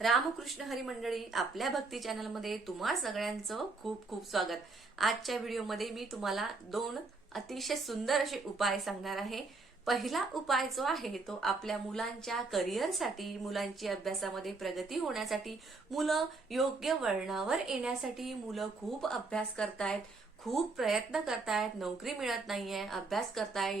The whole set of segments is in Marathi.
रामकृष्ण हरी मंडळी आपल्या भक्ती चॅनलमध्ये तुम्हा सगळ्यांचं खूप खूप स्वागत. आजच्या व्हिडिओमध्ये मी तुम्हाला दोन अतिशय सुंदर असे उपाय सांगणार आहे. पहिला उपाय जो आहे तो आपल्या मुलांच्या करिअरसाठी मुलांची अभ्यासामध्ये प्रगती होण्यासाठी मुलं योग्य वळणावर येण्यासाठी मुलं खूप अभ्यास करतायत खूप प्रयत्न करतायत. नोकरी मिळत नाहीये अभ्यास करताय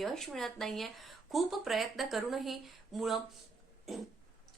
यश मिळत नाहीये. खूप प्रयत्न करूनही मुलं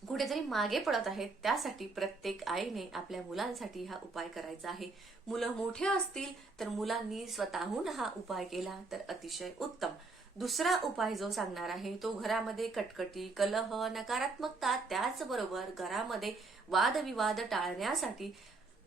कुठेतरी मागे पडत आहेत. त्यासाठी प्रत्येक आईने आपल्या मुलांसाठी हा उपाय करायचा आहे. मुलं मोठे असतील तर मुलांनी स्वतःहून हा उपाय केला तर अतिशय उत्तम. दुसरा उपाय जो सांगणार आहे तो घरामध्ये कटकटी कलह नकारात्मकता त्याचबरोबर घरामध्ये वादविवाद टाळण्यासाठी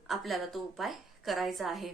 आपल्याला तो उपाय करायचा आहे.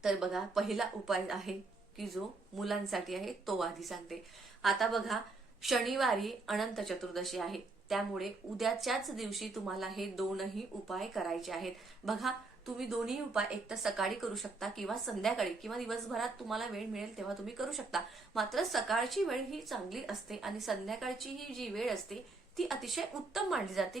तर बघा पहिला उपाय आहे की जो मुलांसाठी आहे तो आधी सांगते. आता बघा शनिवारी अनंत चतुर्दशी आहे. त्यामुळे उद्याच्याच दिवशी तुम्हाला हे दोनही उपाय करायचे आहेत. बघा तुम्ही दोन्ही उपाय एक तर सकाळी करू शकता किंवा संध्याकाळी किंवा दिवसभरात तुम्हाला वेळ मिळेल तेव्हा तुम्ही करू शकता. मात्र सकाळची वेळ ही चांगली असते आणि संध्याकाळची ही जी वेळ असते ती अतिशय उत्तम मानली जाते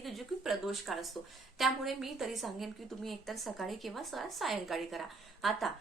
की जो की प्रदोष काळ असतो. त्यामुळे मी तरी सांगेन की तुम्ही एकतर सकाळी किंवा सायंकाळी करा. आता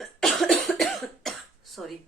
सॉरी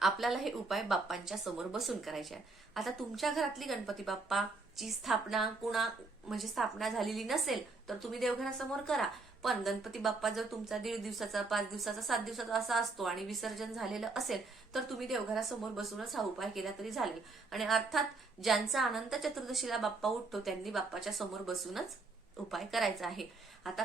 आपल्याला हे उपाय बाप्पांच्या समोर बसून करायचे आहे आता तुमच्या घरातली गणपती बाप्पाची स्थापना कुणा म्हणजे स्थापना झालेली नसेल तर तुम्ही देवघरासमोर करा. पण गणपती बाप्पा जर तुमचा दीड दिवसाचा पाच दिवसाचा सात दिवसाचा असा असतो आणि विसर्जन झालेलं असेल तर तुम्ही देवघरासमोर बसूनच हा उपाय केला तरी चालेल. आणि अर्थात ज्यांचा अनंत चतुर्दशीला बाप्पा उठतो त्यांनी बाप्पाच्या समोर बसूनच उपाय करायचा आहे. आता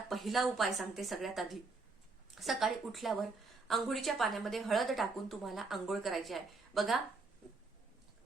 पहिला उपाय सांगते सगळ्यात आधी. सकाळी उठल्यावर आंघोळीच्या पाण्यामध्ये हळद टाकून तुम्हाला आंघोळ करायची आहे. बघा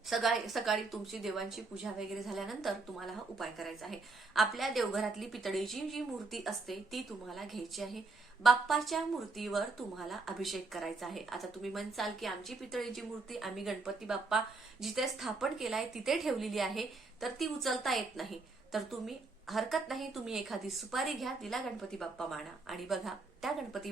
सकाळी सकाळी तुमची देवांची पूजा वगैरे झाल्यानंतर तुम्हाला हा उपाय करायचा आहे. आपल्या देवघरातली पितळेची जी मूर्ती असते ती तुम्हाला घ्यायची आहे. बाप्पाच्या मूर्तीवर तुम्हाला अभिषेक करायचा आहे. आता तुम्ही म्हणसाल की आमची पितळेची मूर्ती आम्ही गणपती बाप्पा जिथे स्थापन केलाय तिथे ठेवलेली आहे तर ती उचलता येत नाही. तर तुम्ही हरकत नाही तुम्ही एखादी सुपारी घ्या तिला गणपती बाप्पा माना. आणि बघा त्या गणपती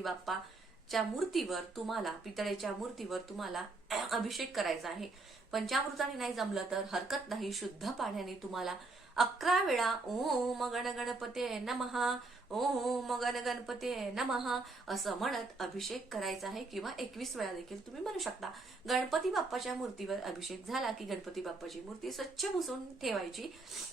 बाप्पाच्या मूर्तीवर तुम्हाला पितळेच्या मूर्तीवर तुम्हाला अभिषेक करायचा आहे. पंचामृताने नाही जमलं तर हरकत नाही. शुद्ध पाण्याने तुम्हाला अकरा वेळा ओम गण गणपते नमहा ओम गण गणपते नमहा असं म्हणत अभिषेक करायचा आहे किंवा एकवीस वेळा देखील तुम्ही म्हणू शकता. गणपती बाप्पाच्या मूर्तीवर अभिषेक झाला की गणपती बाप्पाची मूर्ती स्वच्छ पुसून ठेवायची.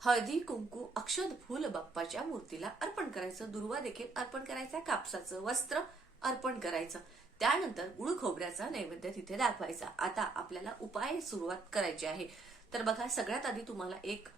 हळदी कुंकू अक्षत फूल बाप्पाच्या मूर्तीला अर्पण करायचं. दुर्वा देखील अर्पण करायचा. कापसाचं वस्त्र अर्पण करायचं. त्यानंतर गुळ खोबऱ्याचा नैवेद्य तिथे दाखवायचा. आता आपल्याला उपाय सुरुवात करायची आहे. तर बघा सगळ्यात आधी तुम्हाला एक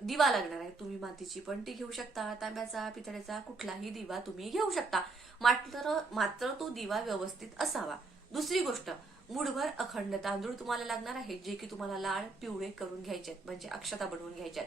दिवा लागणार आहे. तुम्ही मातीची पंटी घेऊ शकता तांब्याचा पितळ्याचा कुठलाही दिवा तुम्ही घेऊ शकता. मात्र मात्र तो दिवा व्यवस्थित असावा. दुसरी गोष्ट मुठभर अखंड तांदूळ तुम्हाला लागणार आहे जे की तुम्हाला लाल पिवळे करून घ्यायचे आहेत म्हणजे अक्षता बनवून घ्यायच्या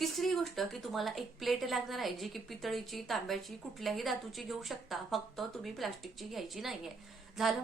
तिसरी गोष्ट की तुम्हाला एक प्लेट लागणार आहे जी की पितळीची तांब्याची कुठल्याही धातूची घेऊ शकता. फक्त तुम्ही प्लास्टिकची घ्यायची नाहीये. झालं?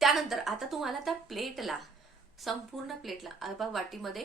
त्यानंतर आता तुम्हाला त्या प्लेटला संपूर्ण प्लेटला अर्धा वाटीमध्ये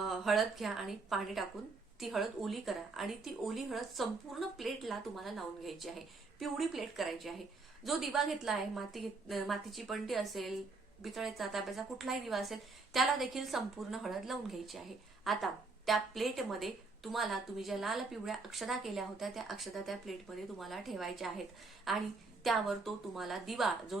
हळद घ्या आणि पाणी टाकून ती हळद ओली करा आणि ती ओली हळद संपूर्ण प्लेटला तुम्हाला लावून घ्यायची आहे. पिवळी प्लेट करायची आहे. जो दिवा घेतला आहे माती घेत- मातीची पंटी असेल पितळेचा ताब्याचा कुठलाही दिवा असेल त्याला देखील संपूर्ण हळद लावून घ्यायची आहे. आता त्या प्लेटमध्ये तुम्हाला तुम्ही ज्या लाल पिवळ्या अक्षदा केल्या होत्या त्या अक्षदा त्या प्लेटमध्ये तुम्हाला ठेवायच्या आहेत. आणि त्यावर तो तुम्हाला दिवा जो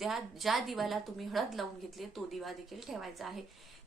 त्या ज्या दिव्याला तुम्ही हळद लावून घेतली तो दिवा देखील ठेवायचा आहे.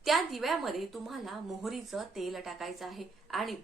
त्या दिव्यामध्ये तुम्हाला मोहरीचं तेल टाकायचं आहे आणि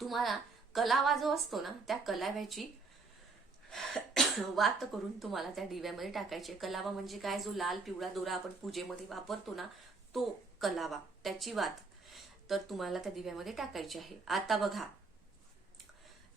तुम्हाला कलावा जो असतो ना त्या कलाव्याची वात करून तुम्हाला त्या दिव्यामध्ये टाकायचे कलावा म्हणजे काय? जो लाल पिवळा दोरा आपण पूजेमध्ये वापरतो ना तो कलावा त्याची वात तर तुम्हाला त्या दिव्यामध्ये टाकायची आहे. आता बघा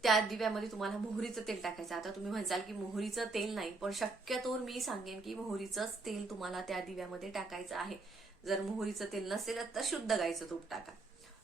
त्या दिव्यामध्ये तुम्हाला मोहरीचं तेल टाकायचं. आता तुम्ही म्हणसाल की मोहरीचं तेल नाही पण शक्यतोवर मी सांगेन की मोहरीचंच तेल तुम्हाला त्या दिव्यामध्ये टाकायचं आहे. जर मोहरीचं तेल नसेल तर शुद्ध गायचं तूप टाका.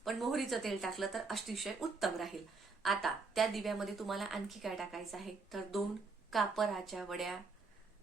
पण मोहरीचं तेल टाकलं तर अतिशय उत्तम राहील. आता त्या दिव्यामध्ये तुम्हाला आणखी काय टाकायचं आहे? तर दोन कापराच्या वड्या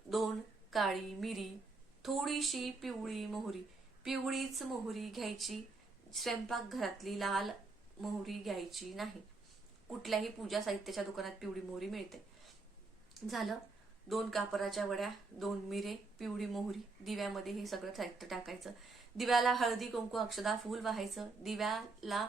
दोन काळी मिरी थोडीशी पिवळी मोहरी. पिवळीच मोहरी घ्यायची. स्वयंपाक घरातली लाल मोहरी घ्यायची नाही. कुठल्याही पूजा साहित्याच्या दुकानात पिवळी मोहरी मिळते. झालं. दोन कापराच्या वड्या दोन मिरे पिवळी मोहरी. दिव्यामध्ये हे सगळं साहित्य टाकायचं. दिव्याला हळदी कुंकू अक्षदा फूल व्हायचं. दिव्याला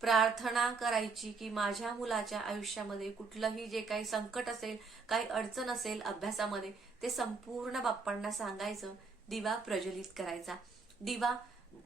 प्रार्थना करायची की माझ्या मुलाच्या आयुष्यामध्ये कुठलंही जे काही संकट असेल काही अडचण असेल अभ्यासामध्ये ते संपूर्ण बाप्पांना सांगायचं. दिवा प्रज्वलित करायचा. दिवा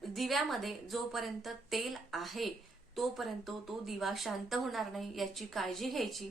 दिव्यामध्ये जोपर्यंत तेल आहे तोपर्यंत तो दिवा शांत होणार नाही याची काळजी घ्यायची.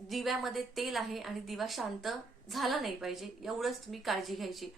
दिव्यामध्ये तेल आहे आणि दिवा शांत झाला नाही पाहिजे एवढंच तुम्ही काळजी घ्यायची.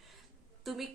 तुम्ही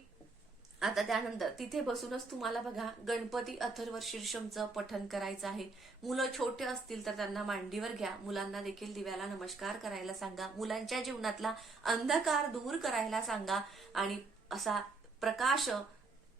आता त्यानंतर तिथे बसूनच तुम्हाला बघा गणपती अथर्व शीर्षमचं पठन करायचं आहे. मुलं छोटे असतील तर त्यांना मांडीवर घ्या. मुलांना देखील दिव्याला नमस्कार करायला सांगा. मुलांच्या जीवनातला अंधकार दूर करायला सांगा. आणि असा प्रकाश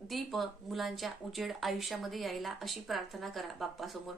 दीप मुलांच्या उजेड आयुष्यामध्ये यायला अशी प्रार्थना करा बाप्पासमोर.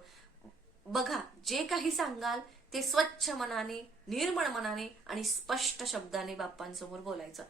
बघा जे काही सांगाल ते स्वच्छ मनाने निर्मळ मनाने आणि स्पष्ट शब्दाने बाप्पांसमोर बोलायचं.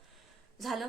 झालं?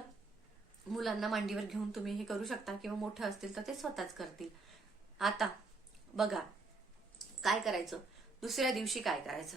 मुलांना मांडीवर घेऊन तुम्ही हे करू शकता किंवा मोठं असतील तर ते स्वतःच करतील. आता बघा काय करायचं? दुसऱ्या दिवशी काय करायचं?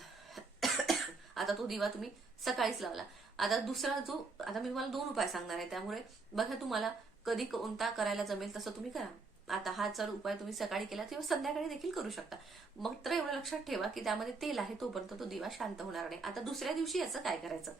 आता तो दिवा तुम्ही सकाळीच लावला. आता दुसरा जो आता मी तुम्हाला दोन उपाय सांगणार आहे. त्यामुळे बघा तुम्हाला कधी कोणता करायला जमेल तसं तुम्ही करा. आता हा जर उपाय तुम्ही सकाळी केला किंवा संध्याकाळी देखील करू शकता. मग तर एवढं लक्षात ठेवा की त्यामध्ये तेल आहे तोपर्यंत तो दिवा शांत होणार नाही. आता दुसऱ्या दिवशी याचं काय करायचं?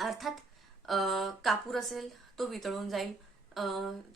अर्थात कापूर असेल तो वितळून जाईल.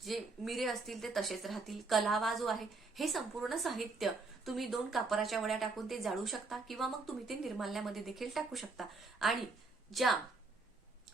जे मिरे असतील ते तसेच राहतील. कलावा जो आहे हे संपूर्ण साहित्य तुम्ही दोन कापराच्या वड्या टाकून ते जाळू शकता किंवा मग तुम्ही ते निर्माल्यामध्ये देखील टाकू शकता. आणि ज्या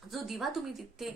जो दिवा तुम्ही तिथे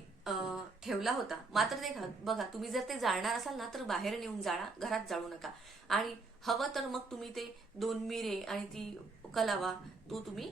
ठेवला होता मात्र ते बघा तुम्ही जर ते जाळणार असाल ना तर बाहेर नेऊन जाळा घरात जाळू नका. आणि हवं तर मग तुम्ही ते दोन मिरे आणि ती कलावा तो तुम्ही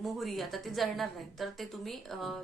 मोहरी आता ते जळणार नाही तर ते तुम्ही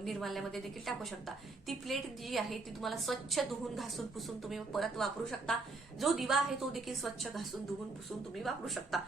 निर्माल्यामध्ये देखील टाकू शकता. ती प्लेट जी आहे ती तुम्हाला स्वच्छ धुवून घासून पुसून तुम्ही परत वापरू शकता. जो दिवा आहे तो देखील स्वच्छ घासून धुवून पुसून तुम्ही वापरू शकता.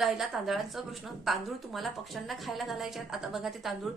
राहिला तांदळांचा प्रश्न. तांदूळ तुम्हाला पक्ष्यांना खायला घालायचे आहेत. आता बघा ते तांदूळ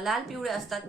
लाल पिवळे असतात.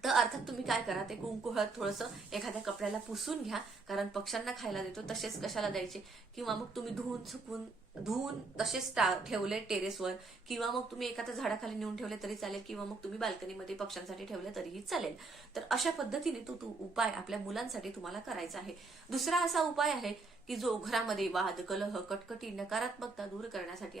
तर अर्थात तुम्ही काय करा ते कुंकू हळद थोडंसं एखाद्या कपड्याला पुसून घ्या. कारण पक्ष्यांना खायला देतो तसेच कशाला द्यायचे? किंवा मग तुम्ही धुवून सुकून धुवून तसेच टा- ठेवले टेरेसवर. किंवा मग तुम्ही एखाद्या झाडाखाली नेऊन ठेवले तरी चालेल. किंवा मग तुम्ही बाल्कनीमध्ये पक्ष्यांसाठी ठेवले तरीही चालेल. तर अशा पद्धतीने तो तो उपाय आपल्या मुलांसाठी तुम्हाला करायचा आहे. दुसरा असा उपाय आहे की जो घरामध्ये वाद कलह कटकटी नकारात्मकता दूर करण्यासाठी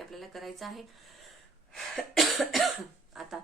आपल्याला करायचा आहे. आता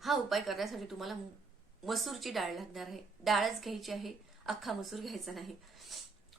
हा उपाय करण्यासाठी तुम्हाला मसूरची डाळ लागणार आहे. डाळच घ्यायची आहे. अख्खा मसूर घ्यायचा नाही.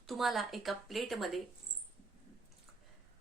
तुम्हाला एका प्लेटमध्ये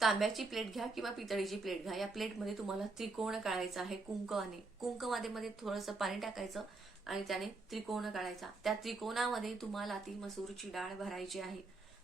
तांब्याची प्लेट घ्या किंवा पितळीची प्लेट घ्या. या प्लेटमध्ये तुम्हाला त्रिकोण काढायचा आहे कुंकवाने. कुंकवादेमध्ये मध्ये थोडंसं पाणी टाकायचं आणि त्याने त्रिकोण काढायचा. त्या त्रिकोणामध्ये तुम्हाला ती मसूरची डाळ भरायची आहे.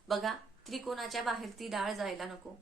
बघा त्रिकोणाच्या बाहेर ती डाळ जायला नको.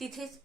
तिथेच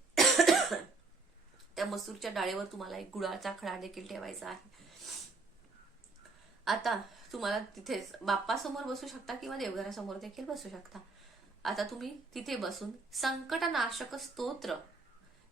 त्या मसूरच्या डाळीवर तुम्हाला एक गुळाचा खडा देखील ठेवायचा आहे. आता तुम्हाला तिथेच बाप्पासमोर बसू शकता किंवा देवघरासमोर देखील बसू शकता. आता तुम्ही तिथे बसून संकटनाशक स्तोत्र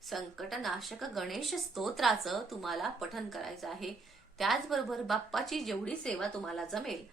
संकटनाशक गणेश स्तोत्राचं तुम्हाला पठन करायचं आहे. त्याचबरोबर बाप्पाची जेवढी सेवा तुम्हाला जमेल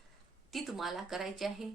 ती तुम्हाला करायची आहे.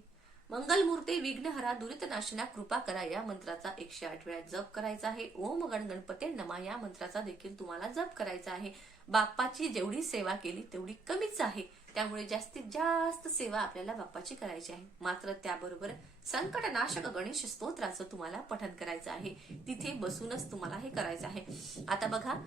मंगलमूर्ती विघ्नहरा दुरितनाशना कृपा करा या मंत्राचा एकशे आठ वेळा जप करायचा आहे. ओम गण गणपते नमा या मंत्राचा देखील तुम्हाला जप करायचा आहे. बाप्पाची जेवढी सेवा केली तेवढी कमीच आहे. त्यामुळे जास्तीत जास्त सेवा आपल्याला बाप्पाची करायची आहे. मात्र त्याबरोबर संकटनाशक गणेश स्तोत्राचं तुम्हाला पठन करायचं आहे. तिथे बसूनच तुम्हाला हे करायचं आहे. आता बघा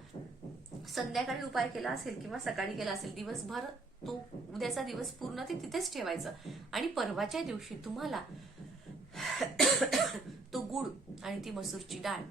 संध्याकाळी उपाय केला असेल किंवा सकाळी केला असेल दिवसभर तो उद्याचा दिवस पूर्ण ते तिथेच ठेवायचं. आणि परवाच्या दिवशी तुम्हाला तो गुड आणि ती मसूरची डाळ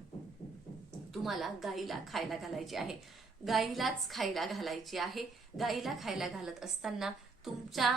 तुम्हाला गाईला खायला घालायची आहे. गाईलाच खायला घालायची आहे. गाईला खायला घालत असताना तुमच्या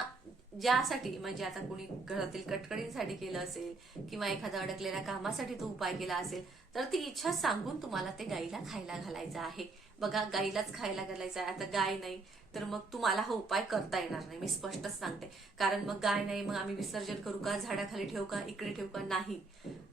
ज्यासाठी म्हणजे आता कोणी घरातील कटकडींसाठी केलं असेल किंवा एखादा अडकलेल्या कामासाठी तो उपाय केला असेल तर ती इच्छा सांगून तुम्हाला ते गाईला खायला घालायचं आहे. बघा गाईलाच खायला घालायचं आहे. आता गाय नाही तर मग तुम्हाला हा उपाय करता येणार नाही. मी स्पष्टच सांगते. कारण मग गाय नाही मग आम्ही विसर्जन करू का? झाडाखाली ठेवू का? इकडे ठेवू का? नाही.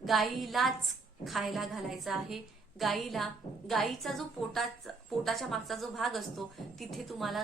गाईलाच खायला घालायचा आहे. गाईला गाईचा जो पोटाचा पोटाच्या मागचा जो भाग असतो तिथे तुम्हाला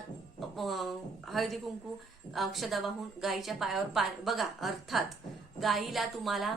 हळदी कुंकू अक्षदा वाहून गाईच्या पायावर पाय बघा अर्थात गाईला तुम्हाला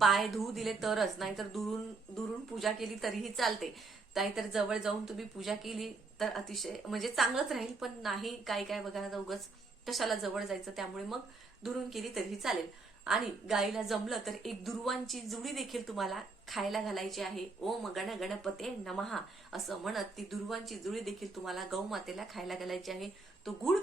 पाय धुवू दिले तरच नाहीतर दुरून दुरून पूजा केली तरीही चालते. नाहीतर जवळ जाऊन तुम्ही पूजा केली तर अतिशय म्हणजे चांगलंच राहील पण नाही काय काय बघायला उगच कशाला जवळ जायचं त्यामुळे मग दुरून केली तरीही चालेल. आणि गाईला जमलं तर एक दुर्वांची जुडी देखील तुम्हाला खायला घालायची आहे. ओम गण गणपते नमहा असं म्हणत ती दुर्वांची जुडी देखील तुम्हाला गौमातेला खायला घालायची आहे. तो गुळ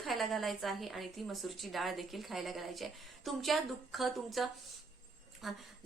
खायला घालायचा आहे आणि ती मसूरची डाळ देखील खायला घालायची आहे. तुमच्या दुःख तुमचं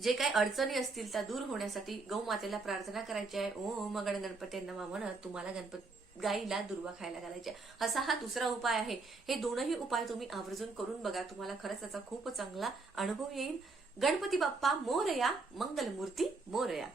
जे काही अडचणी असतील त्या दूर होण्यासाठी गौमातेला प्रार्थना करायची आहे. ओम गण गणपती नमा म्हणत तुम्हाला गणपती गाईला दुर्वा खायला घालायचे. असा हा दुसरा उपाय आहे. हे दोनही उपाय तुम्ही आवर्जून करून बघा. तुम्हाला खरंच त्याचा खूप चांगला अनुभव येईल. गणपती बाप्पा मोरया मंगलमूर्ती मोरया.